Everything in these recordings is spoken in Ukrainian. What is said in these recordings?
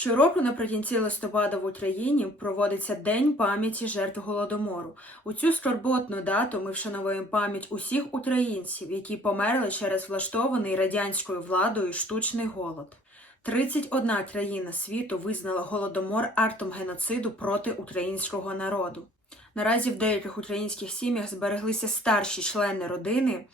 Щороку наприкінці листопада в Україні проводиться День пам'яті жертв голодомору. У цю скорботну дату ми вшановуємо пам'ять усіх українців, які померли через влаштований радянською владою штучний голод. 31 країна світу визнала голодомор актом геноциду проти українського народу. Наразі в деяких українських сім'ях збереглися старші члени родини,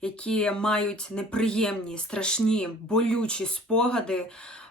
які мають неприємні, страшні, болючі спогади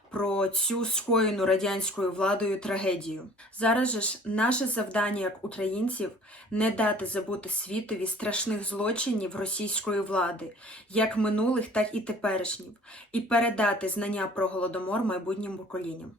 про цю скоєну радянською владою трагедію. Зараз же ж наше завдання як українців не дати забути світові страшних злочинів російської влади, як минулих, так і теперішніх, і передати знання про голодомор майбутнім поколінням.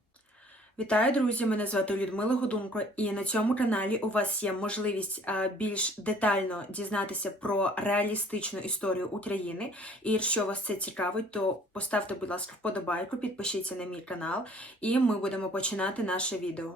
Вітаю, друзі! Мене звати Людмила Годунко, і на цьому каналі у вас є можливість більш детально дізнатися про реалістичну історію України. І якщо вас це цікавить, то поставте, будь ласка, вподобайку, підпишіться на мій канал, і ми будемо починати наше відео.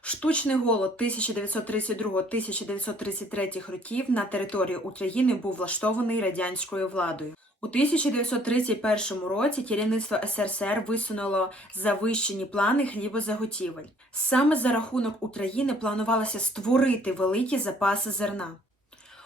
Штучний голод 1932-1933 років на території України був влаштований радянською владою. У 1931 році керівництво СРСР висунуло завищені плани хлібозаготівель. Саме за рахунок України планувалося створити великі запаси зерна.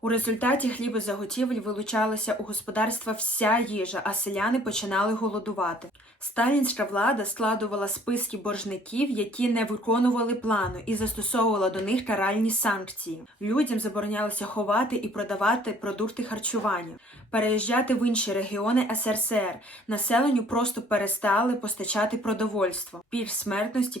У результаті хлібозаготівель вилучалася у господарства вся їжа, а селяни починали голодувати. Сталінська влада складувала списки боржників, які не виконували плану, і застосовувала до них каральні санкції. Людям заборонялося ховати і продавати продукти харчування, переїжджати в інші регіони СРСР. Населенню просто перестали постачати продовольство. Пір смертності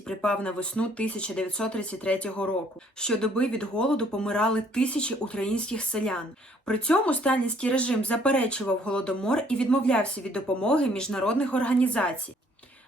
припав на весну 1933 року. Щодоби від голоду помирали тисячі українських селян. При цьому сталінський режим заперечував голодомор і відмовлявся від допомоги міжнародних організацій.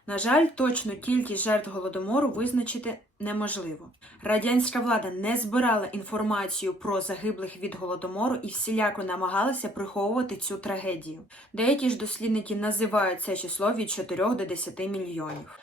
На жаль, точну кількість жертв голодомору визначити неможливо. Радянська влада не збирала інформацію про загиблих від голодомору і всіляко намагалася приховувати цю трагедію. Деякі ж дослідники називають це число від 4 до 10 мільйонів.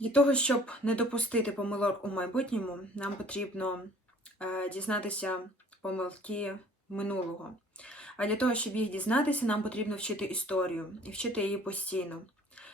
Для того, щоб не допустити помилок у майбутньому, нам потрібно е, дізнатися помилки минулого. А для того, щоб їх дізнатися, нам потрібно вчити історію і вчити її постійно,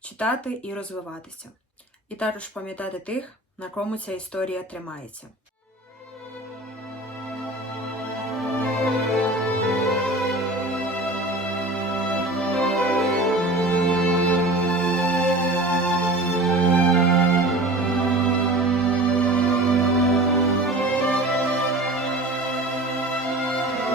читати і розвиватися. І також пам'ятати тих, на кому ця історія тримається.